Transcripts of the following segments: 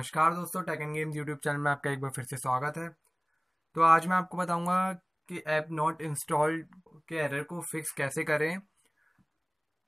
नमस्कार दोस्तों tech and games YouTube channel में आपका एक बार फिर से स्वागत है। तो आज मैं आपको बताऊँगा कि ऐप नॉट इंस्टॉल्ड के एरर को फिक्स कैसे करें।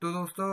तो दोस्तों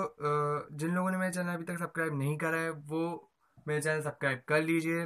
जिन लोगों ने मेरे चैनल अभी तक सब्सक्राइब नहीं करा है, वो मेरे चैनल सब्सक्राइब कर लीजिए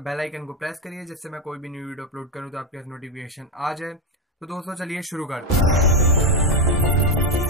बेल आइकन को प्रेस करिए, जिससे मैं कोई भी न्यू वीडियो अपलोड करूँ तो आपके पास नोटिफिकेशन आ जाए। तो दोस्तों, चलिए शुरू करते हैं।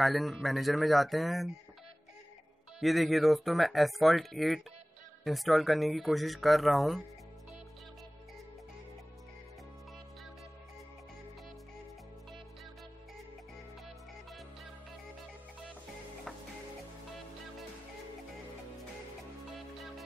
फ़ाइल मैनेजर में जाते हैं। ये देखिए दोस्तों मैं एसफॉल्ट एट इंस्टॉल करने की कोशिश कर रहा हूँ।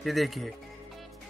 ये देखिए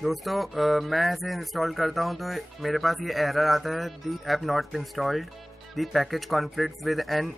दोस्तों आ, मैं इसे इंस्टॉल करता हूँ तो मेरे पास ये एरर आता है। The app not installed the package conflict with an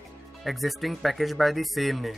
existing package by the same name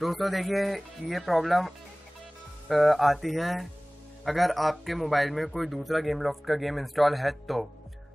दोस्तों देखिए ये प्रॉब्लम uh, आती है अगर आपके मोबाइल में कोई दूसरा गेम लॉफ्ट का गेम इंस्टॉल है तो।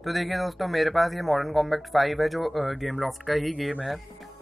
तो देखिए दोस्तों मेरे पास ये मॉडर्न कॉम्पैक्ट फाइव है जो गेम uh, लॉफ्ट का ही गेम है।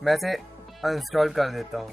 मैं इसे इंस्टॉल कर देता हूँ।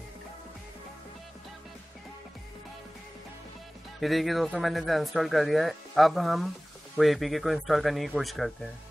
ये देखिए दोस्तों मैंने इसे इंस्टॉल कर दिया है। अब हम वो ए को इंस्टॉल करने की कोशिश करते हैं।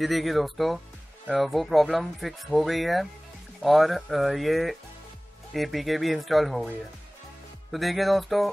ये देखिए दोस्तों वो प्रॉब्लम फिक्स हो गई है और ये ए भी इंस्टॉल हो गई है। तो देखिए दोस्तों,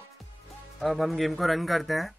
अब हम गेम को रन करते हैं।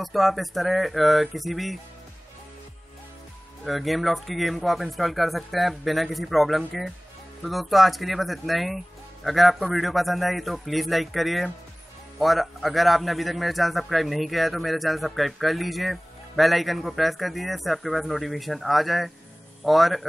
दोस्तों, आप इस तरह किसी भी गेम लॉफ्ट की गेम को आप इंस्टॉल कर सकते हैं बिना किसी प्रॉब्लम के। तो दोस्तों, आज के लिए बस इतना ही। अगर आपको वीडियो पसंद आई तो प्लीज़ लाइक करिए। और अगर आपने अभी तक मेरे चैनल सब्सक्राइब नहीं किया है तो मेरे चैनल सब्सक्राइब कर लीजिए। बेल आइकन को प्रेस कर दीजिए, इससे आपके पास नोटिफिकेशन आ जाए। और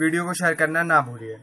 वीडियो को शेयर करना ना भूलिए।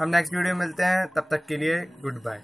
हम नेक्स्ट वीडियो मिलते हैं। तब तक के लिए गुड बाय।